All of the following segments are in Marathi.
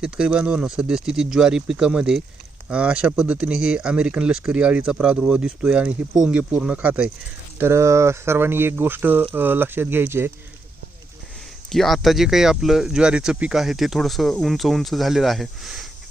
शेतकरी बांधवांनो सद्यस्थितीत ज्वारी पिकामध्ये अशा पद्धतीने हे अमेरिकन लष्करी अळीचा प्रादुर्भाव दिसतोय आणि हे पोंगे पूर्ण खात आहे. तर सर्वांनी एक गोष्ट लक्षात घ्यायची आहे की आता जे काही आपलं ज्वारीचं पीक आहे ते थोडंसं उंच उंच झालेलं आहे.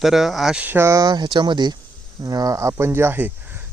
तर अशा ह्याच्यामध्ये आपण जे आहे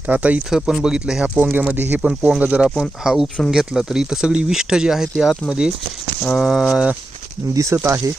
तर आता इथं पण बघितलं ह्या पोंग्यामध्ये हे पण पोंगा जर आपण हा उपसून घेतला तर इथं सगळी विष्ठ जी आहे ते आतमध्ये दिसत आहे.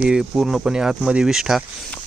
हे पूर्णपणे आतमध्ये विष्ठा.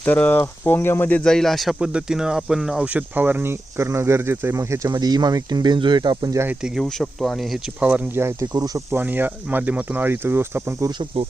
तर पोंग्यामध्ये जाईल अशा पद्धतीनं आपण औषध फवारणी करणं गरजेचं आहे. मग ह्याच्यामध्ये इमामिक्टिन बेन्झोएट आपण जे आहे ते घेऊ शकतो आणि ह्याची फवारणी जी आहे ते करू शकतो आणि या माध्यमातून अळीचं व्यवस्थापन करू शकतो.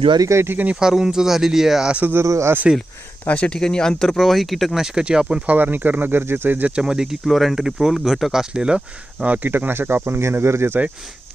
ज्वारी काही ठिकाणी फार उंच झालेली आहे असं जर असेल तर अशा ठिकाणी आंतरप्रवाही कीटकनाशकाची आपण फवारणी करणं गरजेचं आहे. ज्याच्यामध्ये की क्लोरॅन्ट्रिप्रोल घटक असलेलं कीटकनाशक आपण घेणं गरजेचं आहे.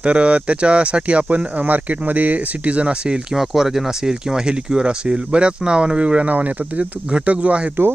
तर त्याच्यासाठी आपण मार्केटमध्ये सिटीजन असेल किंवा कोराजन असेल किंवा हेलिक्युअर असेल बऱ्याच नावानं वेगवेगळ्या नावाने येतात. त्याच्यात घटक जो आहे तो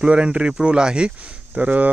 क्लोरॅन्ट्रिप्रोल आहे. तर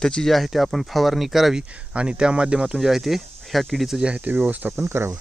त्याची जी आहे ते आपण फवारणी करावी आणि त्या माध्यमातून जे आहे ते ह्या किडीचं जे आहे ते व्यवस्थापन करावं.